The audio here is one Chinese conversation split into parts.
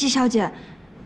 季小姐，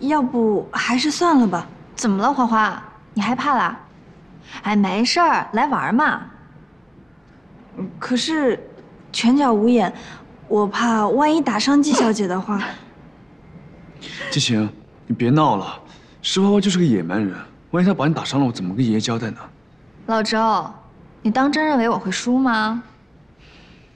要不还是算了吧。怎么了，花花？你害怕啦？哎，没事儿，来玩嘛。可是拳脚无眼，我怕万一打伤季小姐的话。季晴，你别闹了，石花花就是个野蛮人，万一她把你打伤了，我怎么跟爷爷交代呢？老周，你当真认为我会输吗？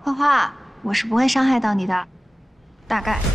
花花，我是不会伤害到你的，大概。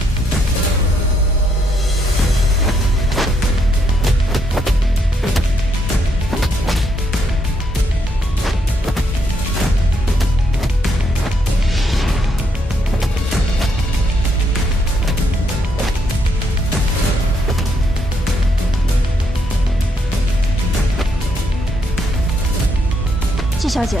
小姐，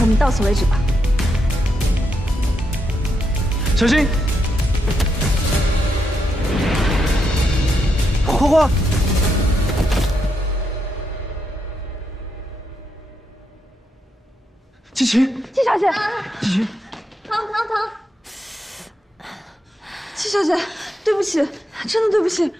我们到此为止吧。小心！花花，季晴，季小姐，季晴，疼疼疼！季小姐，对不起，真的对不起。